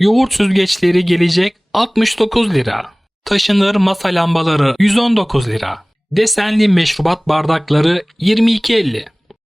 Yoğurt süzgeçleri gelecek 69 lira. Taşınır masa lambaları 119 lira. Desenli meşrubat bardakları 22.50.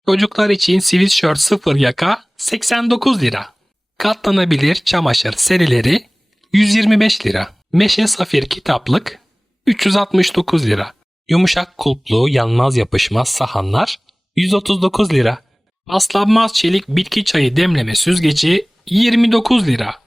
Çocuklar için sweatshirt 0 yaka 89 lira. Katlanabilir çamaşır serileri 125 lira. Meşe safir kitaplık 369 lira. Yumuşak kulplu yanmaz yapışmaz sahanlar 139 lira. Paslanmaz çelik bitki çayı demleme süzgeci 29 lira.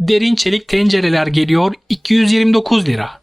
Derin çelik tencereler geliyor 229 lira.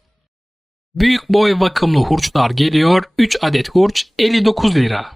Büyük boy vakımlı hurçlar geliyor 3 adet hurç 59 lira.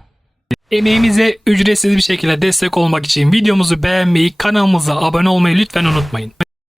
Emeğimize ücretsiz bir şekilde destek olmak için videomuzu beğenmeyi, kanalımıza abone olmayı lütfen unutmayın.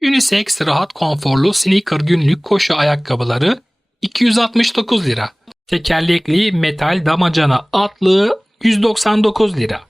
Unisex rahat konforlu sneaker günlük koşu ayakkabıları 269 lira. Tekerlekli metal damacana atlığı 199 lira.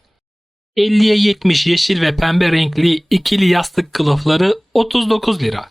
50'ye 70 yeşil ve pembe renkli ikili yastık kılıfları 39 lira.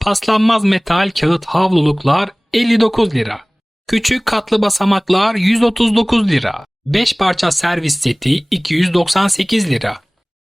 Paslanmaz metal kağıt havluluklar 59 lira. Küçük katlı basamaklar 139 lira. 5 parça servis seti 298 lira.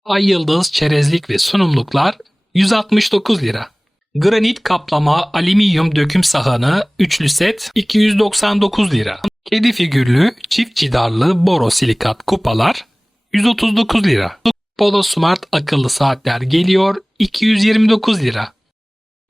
Ay yıldız çerezlik ve sunumluklar 169 lira. Granit kaplama alüminyum döküm sahanı üçlü set 299 lira. Kedi figürlü çift cidarlı borosilikat kupalar 139 lira. Polo Smart akıllı saatler geliyor 229 lira.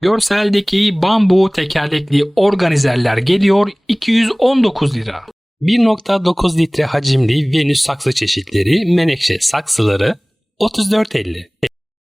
Görseldeki bambu tekerlekli organizerler geliyor 219 lira. 1.9 litre hacimli Venüs saksı çeşitleri menekşe saksıları 34.50.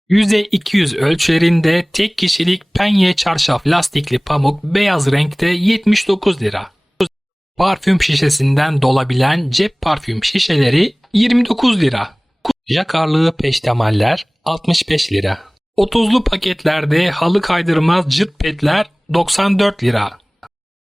%200 ölçülerinde tek kişilik penye çarşaf lastikli pamuk beyaz renkte 79 lira. Parfüm şişesinden dolabilen cep parfüm şişeleri 29 lira. Jakarlı peştemaller 65 lira. 30'lu paketlerde halı kaydırmaz cırt petler 94 lira.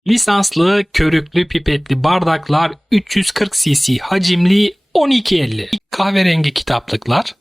Lisanslı körüklü pipetli bardaklar 340 cc hacimli 12.50. Kahverengi kitaplıklar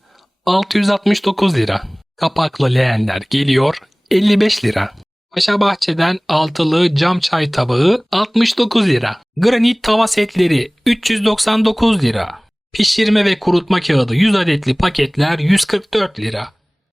669 lira. Kapaklı leğenler geliyor 55 lira. Paşa Bahçe'den altılı cam çay tabağı 69 lira. Granit tava setleri 399 lira. Pişirme ve kurutma kağıdı 100 adetli paketler 144 lira.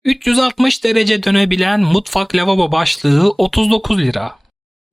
360 derece dönebilen mutfak lavabo başlığı 39 lira.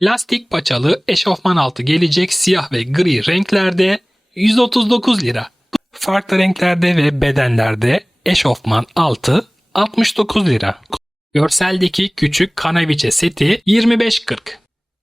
Lastik paçalı eşofman altı gelecek siyah ve gri renklerde 139 lira. Farklı renklerde ve bedenlerde eşofman altı 69 lira. Görseldeki küçük kanaviçe seti 25.40.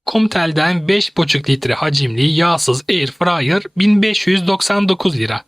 Comtel'den 5,5 litre hacimli yağsız air fryer 1599 lira.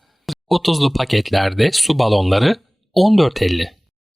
30'lu paketlerde su balonları 14.50.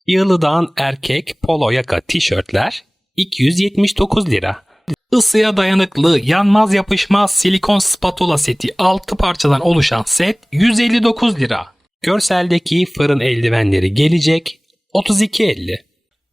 Yığılıdan erkek polo yaka tişörtler 279 lira. Isıya dayanıklı, yanmaz yapışmaz silikon spatula seti 6 parçadan oluşan set 159 lira. Görseldeki fırın eldivenleri gelecek 32.50.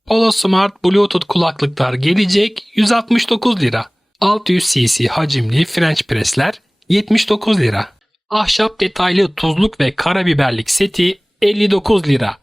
Polo Smart Bluetooth kulaklıklar gelecek 169 lira. 600 cc hacimli French pressler 79 lira. Ahşap detaylı tuzluk ve karabiberlik seti 59 lira.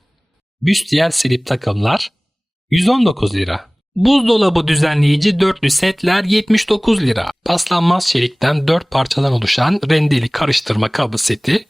Büstiyer slip takımlar 119 lira. Buzdolabı düzenleyici dörtlü setler 79 lira. Paslanmaz çelikten 4 parçadan oluşan rendeli karıştırma kabı seti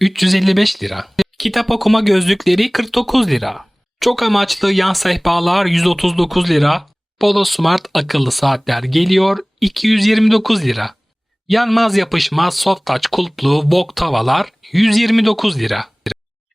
355 lira. Kitap okuma gözlükleri 49 lira. Çok amaçlı yan sehpalar 139 lira. Polo Smart akıllı saatler geliyor 229 lira. Yanmaz yapışmaz soft touch kulplu wok tavalar 129 lira.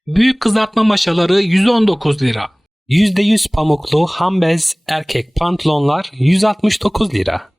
Büyük kızartma maşaları 119 lira. %100 pamuklu hambez erkek pantolonlar 169 lira.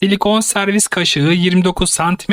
Silikon servis kaşığı 29 cm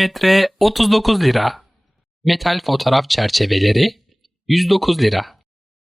39 lira. Metal fotoğraf çerçeveleri 109 lira.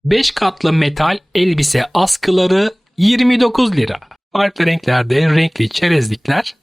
5 katlı metal elbise askıları 29 lira. Farklı renklerde renkli çerezlikler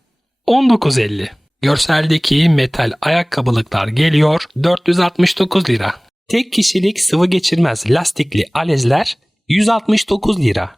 19.50. Görseldeki metal ayakkabılıklar geliyor 469 lira. Tek kişilik sıvı geçirmez lastikli alezler 169 lira.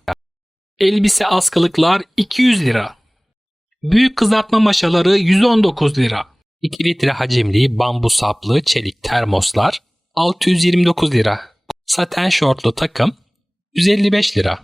Elbise askılıklar 200 lira. Büyük kızartma maşaları 119 lira. 2 litre hacimli bambu saplı çelik termoslar 629 lira. Saten şortlu takım 155 lira.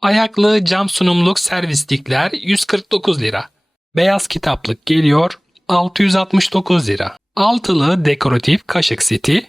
Ayaklı cam sunumluk servislikler 149 lira. Beyaz kitaplık geliyor 669 lira. Altılı dekoratif kaşık seti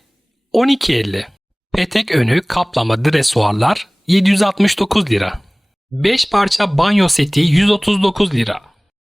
12.50. Petek önü kaplama dresuarlar 769 lira. 5 parça banyo seti 139 lira.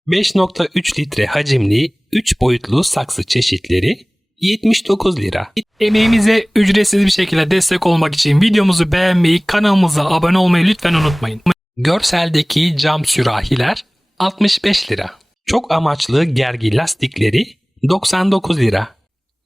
5.3 litre hacimli 3 boyutlu saksı çeşitleri 79 lira. Emeğimize ücretsiz bir şekilde destek olmak için videomuzu beğenmeyi, kanalımıza abone olmayı lütfen unutmayın. Görseldeki cam sürahiler 65 lira. Çok amaçlı gergi lastikleri 99 lira.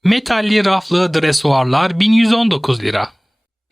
Metalli raflı dresuarlar 1119 lira.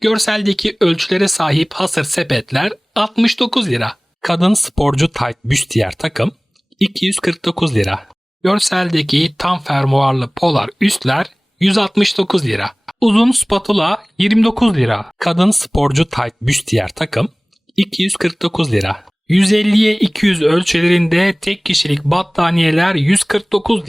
Görseldeki ölçülere sahip hasır sepetler 69 lira. Kadın sporcu tight büstiyer takım 249 lira. Görseldeki tam fermuarlı polar üstler 169 lira. Uzun spatula 29 lira. Kadın sporcu tight büstiyer takım 249 lira. 150'ye 200 ölçülerinde tek kişilik battaniyeler 149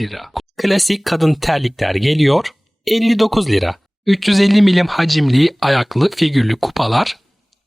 lira. Klasik kadın terlikler geliyor 59 lira. 350 milim hacimli ayaklı figürlü kupalar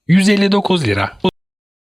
159 lira.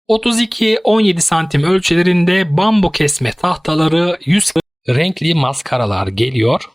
32-17 santim ölçülerinde bambu kesme tahtaları 100 Renkli maskaralar geliyor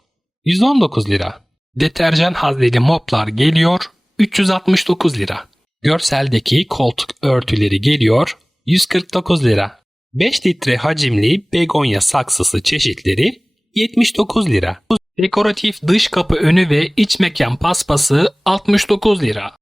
119 lira. deterjan hazneli moplar geliyor 369 lira. Görseldeki koltuk örtüleri geliyor 149 lira. 5 litre hacimli begonya saksısı çeşitleri 79 lira. Dekoratif dış kapı önü ve iç mekan paspası 69 lira.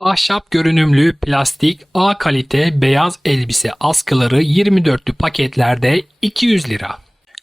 Ahşap görünümlü plastik A kalite beyaz elbise askıları 24'lü paketlerde 200 lira.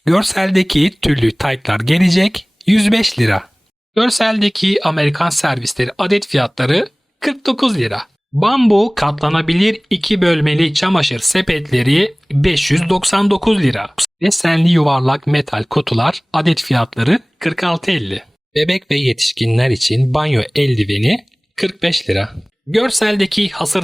Görseldeki tüllü taytlar gelecek 105 lira. Görseldeki Amerikan servisleri adet fiyatları 49 lira. Bambu katlanabilir iki bölmeli çamaşır sepetleri 599 lira. Desenli yuvarlak metal kutular adet fiyatları 46.50. Bebek ve yetişkinler için banyo eldiveni 45 lira. Görseldeki hasır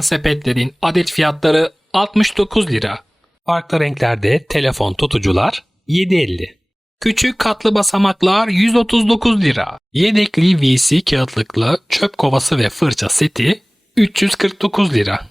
sepetlerin adet fiyatları 69 lira. Farklı renklerde telefon tutucular 7.50. Küçük katlı basamaklar 139 lira. Yedekli VC kağıtlıklı çöp kovası ve fırça seti 349 lira.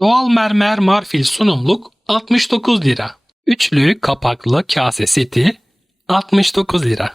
Doğal mermer marfil sunumluk 69 lira. Üçlü kapaklı kase seti 69 lira.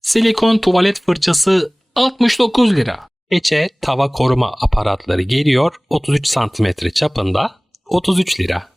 Silikon tuvalet fırçası 69 lira. Peçe tava koruma aparatları geliyor 33 cm çapında 33 lira.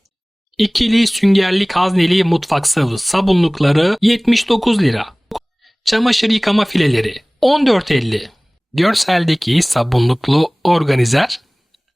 İkili süngerlik hazneli mutfak sıvı sabunlukları 79 lira. Çamaşır yıkama fileleri 14.50. Görseldeki sabunluklu organizer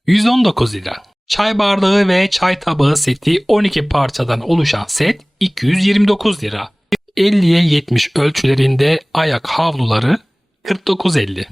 119 lira. Çay bardağı ve çay tabağı seti 12 parçadan oluşan set 229 lira. 50'ye 70 ölçülerinde ayak havluları 49.50.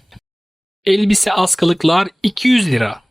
Elbise askılıklar 200 lira.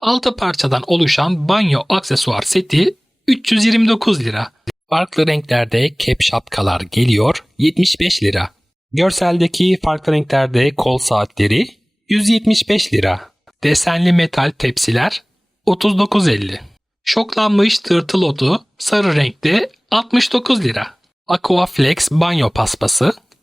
6 parçadan oluşan banyo aksesuar seti 329 lira. Farklı renklerde kep şapkalar geliyor 75 lira. Görseldeki farklı renklerde kol saatleri 175 lira. Desenli metal tepsiler 39.50. Şoklanmış tırtıl otu sarı renkte 69 lira. Aquaflex banyo paspası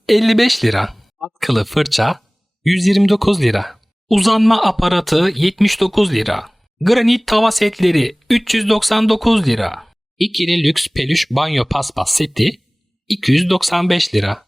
55 lira. Atkılı fırça 129 lira. Uzanma aparatı 79 lira. Granit tava setleri 399 lira. İkili lüks peluş banyo paspas seti 295 lira.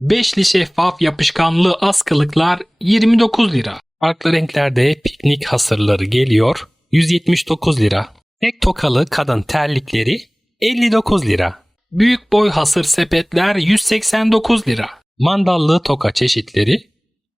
Beşli şeffaf yapışkanlı askılıklar 29 lira. Farklı renklerde piknik hasırları geliyor 179 lira. Tek tokalı kadın terlikleri 59 lira. Büyük boy hasır sepetler 189 lira. Mandallı toka çeşitleri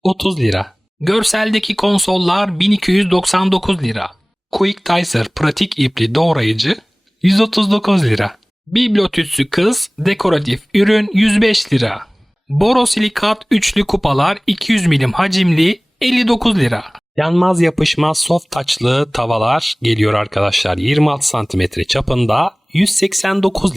30 lira. Görseldeki konsollar 1299 lira. Quick Dicer pratik ipli doğrayıcı 139 lira. Bibliotütsü kız dekoratif ürün 105 lira. Borosilikat üçlü kupalar 200 milim hacimli 59 lira. Yanmaz yapışmaz soft touchlı tavalar geliyor arkadaşlar 26 cm çapında 189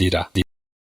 lira.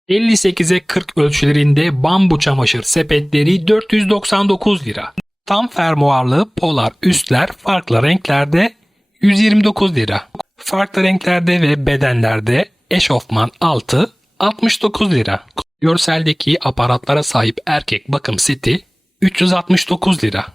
58'e 40 ölçülerinde bambu çamaşır sepetleri 499 lira. Tam fermuarlı polar üstler farklı renklerde 129 lira. Farklı renklerde ve bedenlerde eşofman altı 69 lira. Görseldeki aparatlara sahip erkek bakım seti 369 lira.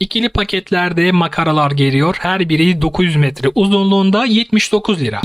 İkili paketlerde makaralar geliyor. Her biri 900 metre uzunluğunda 79 lira.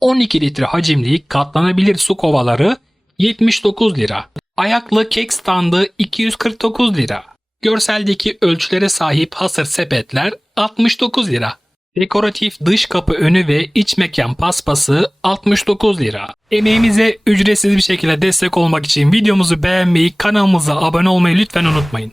12 litre hacimli katlanabilir su kovaları 79 lira. Ayaklı kek standı 249 lira. Görseldeki ölçülere sahip hasır sepetler 69 lira. Dekoratif dış kapı önü ve iç mekan paspası 69 lira. Emeğimize ücretsiz bir şekilde destek olmak için videomuzu beğenmeyi, kanalımıza abone olmayı lütfen unutmayın.